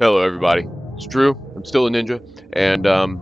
Hello, everybody. It's Drew. I'm still a ninja, and um,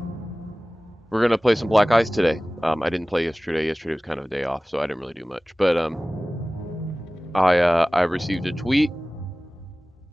we're gonna play some Black Ice today. Um, I didn't play yesterday. Yesterday was kind of a day off, so I didn't really do much. But um, I uh, I received a tweet.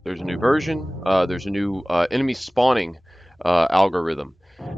There's a new version. Uh, there's a new uh, enemy spawning uh, algorithm.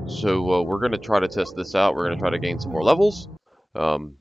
So uh, we're gonna try to test this out. We're gonna try to gain some more levels. Um,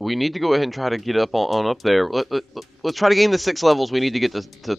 we need to go ahead and try to get up on, on up there. Let, let, let's try to gain the six levels. We need to get to to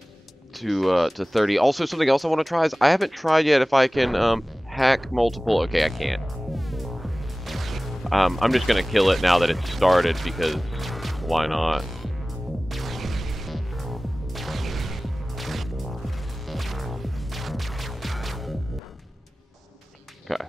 to, uh, to 30. Also, something else I want to try is I haven't tried yet if I can um, hack multiple. Okay, I can't. Um, I'm just gonna kill it now that it's started because why not? Okay.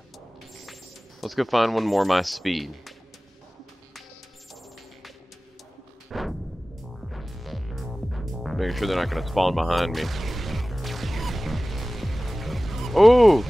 Let's go find one more my speed. Making sure they're not going to spawn behind me. Oh!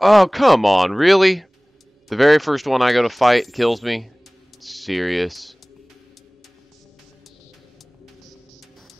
Oh, come on, really? The very first one I go to fight kills me? Serious.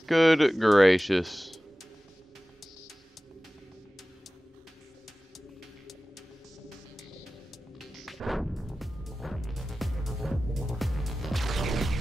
Good gracious.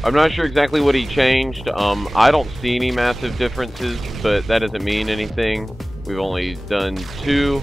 I'm not sure exactly what he changed. Um, I don't see any massive differences, but that doesn't mean anything. We've only done two,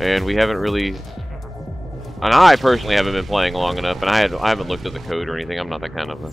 and we haven't really... And I personally haven't been playing long enough, and I, had, I haven't looked at the code or anything. I'm not that kind of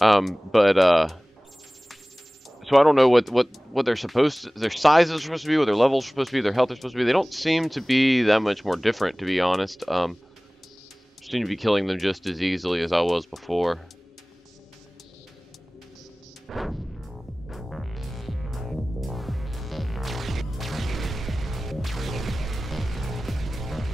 a... Um, but, uh so I don't know what what what they're supposed to, their sizes are supposed to be, what their levels are supposed to be, their health are supposed to be. They don't seem to be that much more different, to be honest. Um, seem to be killing them just as easily as I was before.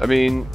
I mean,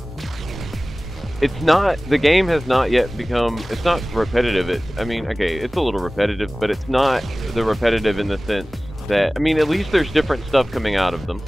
it's not the game has not yet become it's not repetitive it i mean okay it's a little repetitive but it's not the repetitive in the sense that i mean at least there's different stuff coming out of them.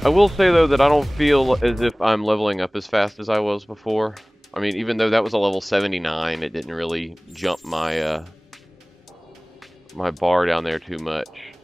I will say though that i don't feel as if i'm leveling up as fast as i was before. I mean even though that was a level 79 it didn't really jump my uh my bar down there too much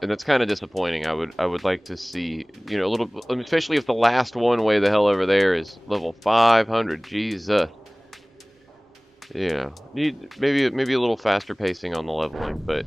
and that's kind of disappointing. I would I would like to see you know a little, especially if the last one way the hell over there is level 500. Jesus. You know, need maybe maybe a little faster pacing on the leveling, but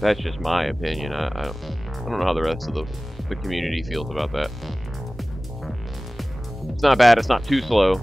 that's just my opinion. I I don't, I don't know how the rest of the the community feels about that. It's not bad. It's not too slow,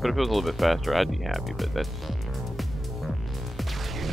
but if it was a little bit faster, I'd be happy. But that's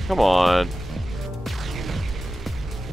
come on.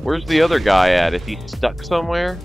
Where's the other guy at? Is he stuck somewhere?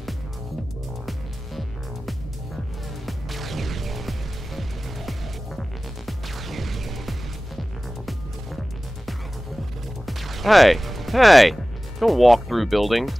Hey, hey, don't walk through buildings.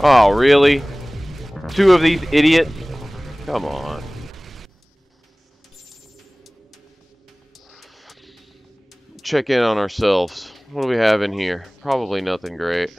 Oh, really? Two of these idiots? Come on. Check in on ourselves. What do we have in here? Probably nothing great.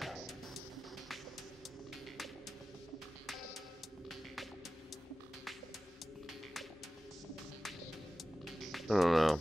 I don't know.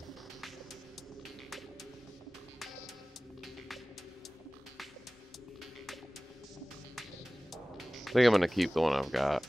I think I'm going to keep the one I've got.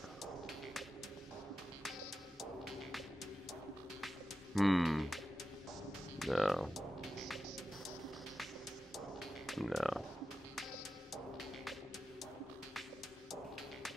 Hmm. No. No.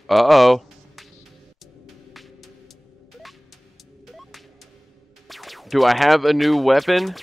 Uh-oh. Do I have a new weapon?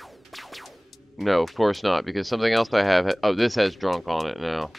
No, of course not, because something else I have... Oh, this has drunk on it now.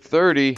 Thirty.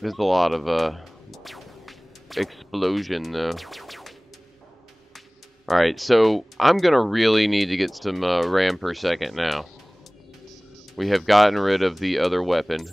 There's a lot of uh, explosion though. Alright, so I'm going to really need to get some uh, RAM per second now. We have gotten rid of the other weapon.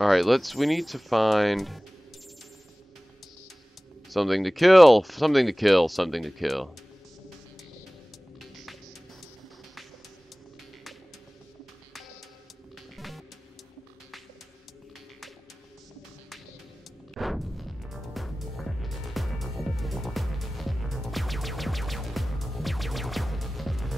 Alright, let's, we need to find something to kill, something to kill, something to kill.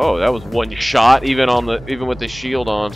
Oh, that was one shot, even on the even with the shield on.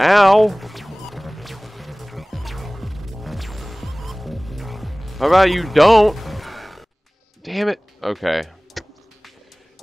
Ow! How about you don't? Damn it. Okay.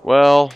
Well,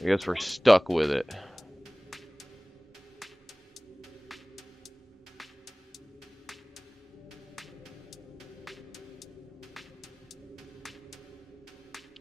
I guess we're stuck with it.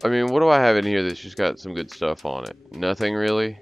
I mean, what do I have in here that's just got some good stuff on it? Nothing really?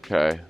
Okay.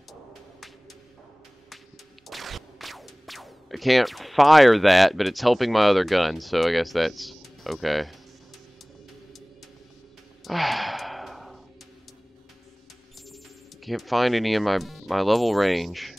I can't fire that, but it's helping my other gun, so I guess that's okay. Can't find any in my, my level range.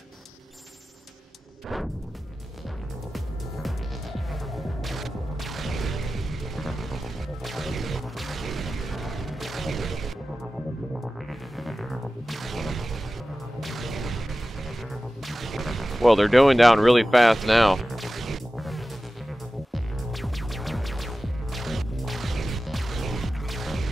Well, they're going down really fast now.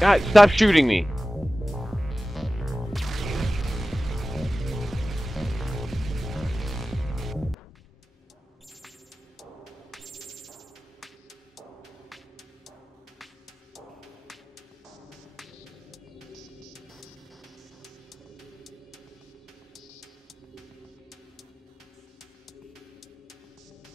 God, stop shooting me.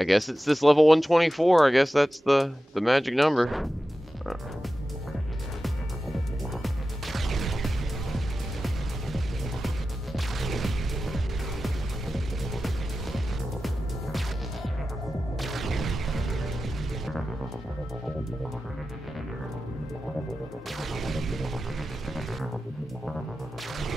I guess it's this level 124. I guess that's the, the magic number.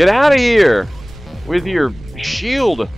Get out of here with your shield.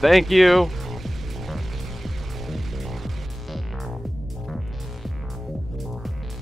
Thank you.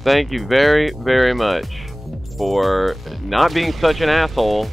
Thank you very, very much for not being such an asshole.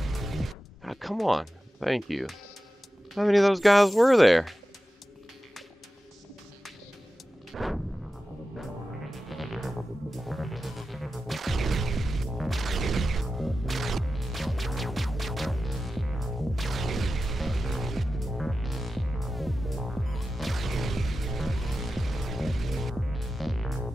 Ah, come on. Thank you. How many of those guys were there?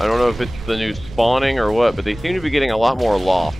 I don't know if it's the new spawning or what, but they seem to be getting a lot more lost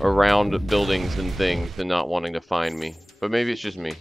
around buildings and things and not wanting to find me. But maybe it's just me.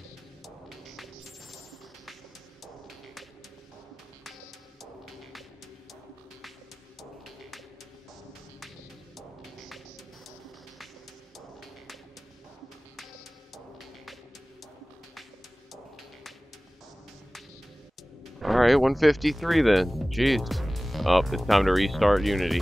Alright, 153 then. Jeez. Oh, it's time to restart Unity.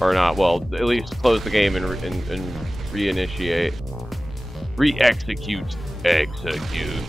Or not, well, at least close the game and, re and, and reinitiate. Re-execute. Execute.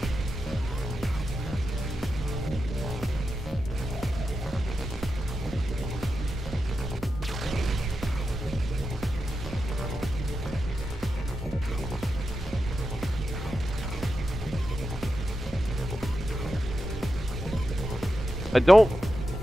I don't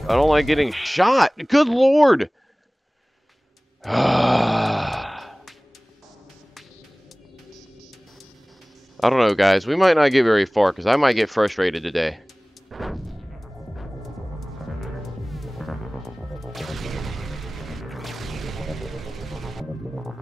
I don't like getting shot. Good lord. I don't know, guys. We might not get very far because I might get frustrated today.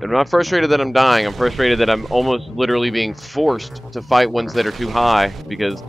I'm not frustrated that I'm dying. I'm frustrated that I'm almost literally being forced to fight ones that are too high because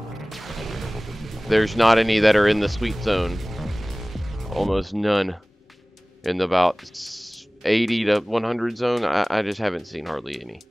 there's not any that are in the sweet zone. Almost none in the about 80 to 100 zone. I, I just haven't seen hardly any.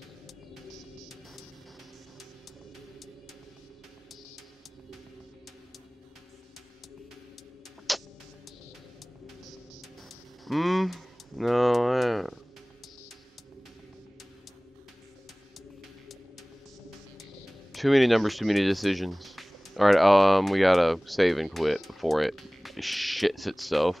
Too many numbers, too many decisions. Alright, um, we gotta save and quit before it shits itself.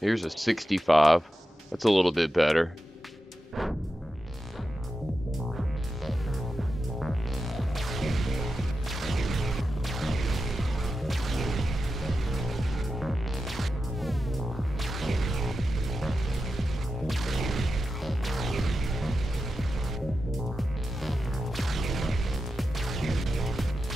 Here's a 65. That's a little bit better.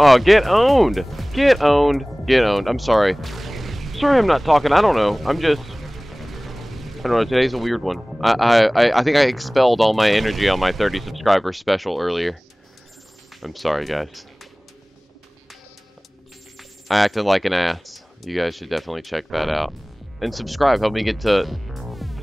Oh, get owned! Get owned! Get owned. I'm sorry. Sorry I'm not talking. I don't know. I'm just... I don't know. Today's a weird one. I, I, I think I expelled all my energy on my 30 subscriber special earlier. I'm sorry, guys. I acted like an ass. You guys should definitely check that out. And subscribe. Help me get to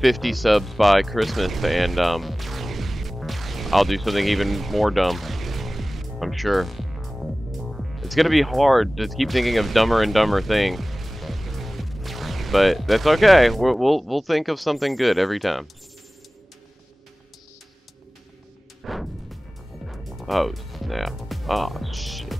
50 subs by Christmas, and um, I'll do something even more dumb. I'm sure. It's gonna be hard to keep thinking of dumber and dumber things. But that's okay. We'll, we'll, we'll think of something good every time. Oh, snap. Oh, shit.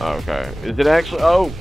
Okay. Is it actually... Oh!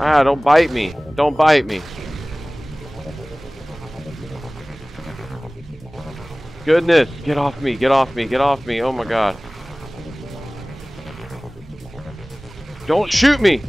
Ah, don't bite me. Don't bite me. Goodness, get off me, get off me, get off me. Oh my god. Don't shoot me!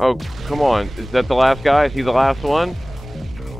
Oh, come on. Is that the last guy? Is he the last one?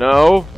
No?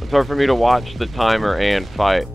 It's hard for me to watch the timer and fight.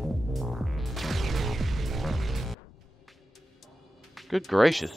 Good gracious.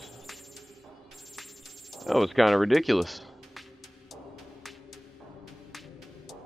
That was kind of ridiculous.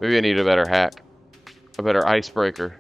Maybe I need a better hack. A better icebreaker.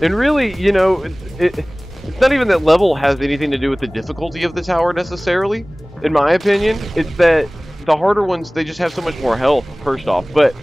And really, you know, it, it, it's not even that level has anything to do with the difficulty of the tower necessarily, in my opinion. It's that the harder ones, they just have so much more health, first off. But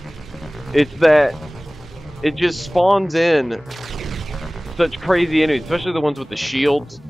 it's that it just spawns in such crazy enemies, especially the ones with the shields.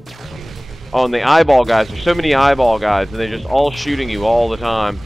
Oh, On the eyeball guys, there's so many eyeball guys, and they're just all shooting you all the time.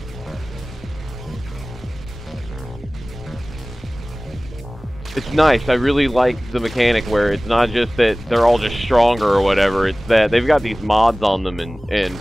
It's nice. I really like the mechanic where it's not just that they're all just stronger or whatever. It's that they've got these mods on them and and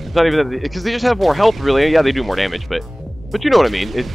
it's not even that because they just have more health. Really, yeah, they do more damage, but but you know what I mean. It's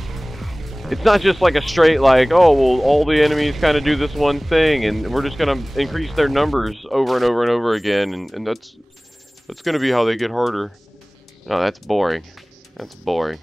it's not just like a straight like oh well all the enemies kind of do this one thing and we're just gonna increase their numbers over and over and over again and and that's that's gonna be how they get harder. No, that's boring. That's boring.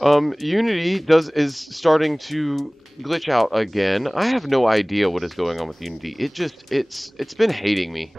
Um, Unity does is starting to glitch out again. I have no idea what is going on with Unity. It just it's it's been hating me.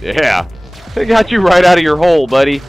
Yeah. They got you right out of your hole, buddy.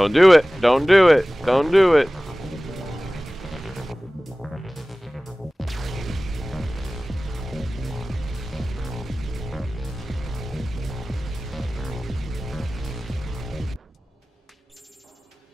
Don't do it. Don't do it. Don't do it.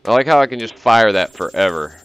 I like how I can just fire that forever.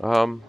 Um...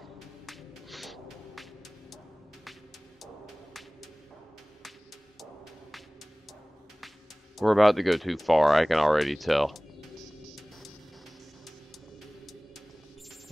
We're about to go too far, I can already tell.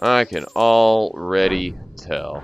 I can already tell.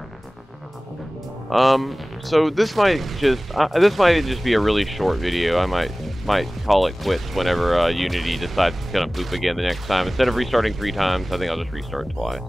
Um, so this might just uh, this might just be a really short video. I might might call it quits whenever uh, Unity decides it's gonna poop again the next time. Instead of restarting three times, I think I'll just restart twice.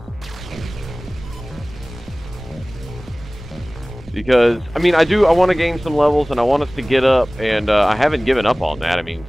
Because I mean, I do I want to gain some levels and I want us to get up, and uh, I haven't given up on that. I mean,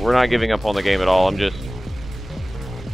we're not giving up on the game at all. I'm just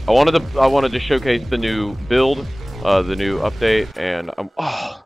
I wanted to I wanted to showcase the new build, uh, the new update, and um, oh,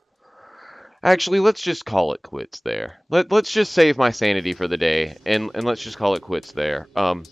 actually, let's just call it quits there. Let let's just save my sanity for the day, and and let's just call it quits there. Um,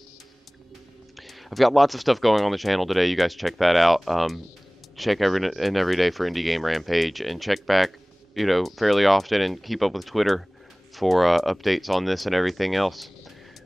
I've got lots of stuff going on the channel today. You guys check that out. Um, check every and every day for Indie Game Rampage, and check back, you know, fairly often, and keep up with Twitter for uh, updates on this and everything else.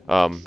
Um,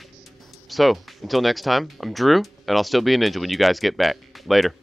so, until next time, I'm Drew, and I'll still be a ninja when you guys get back. Later.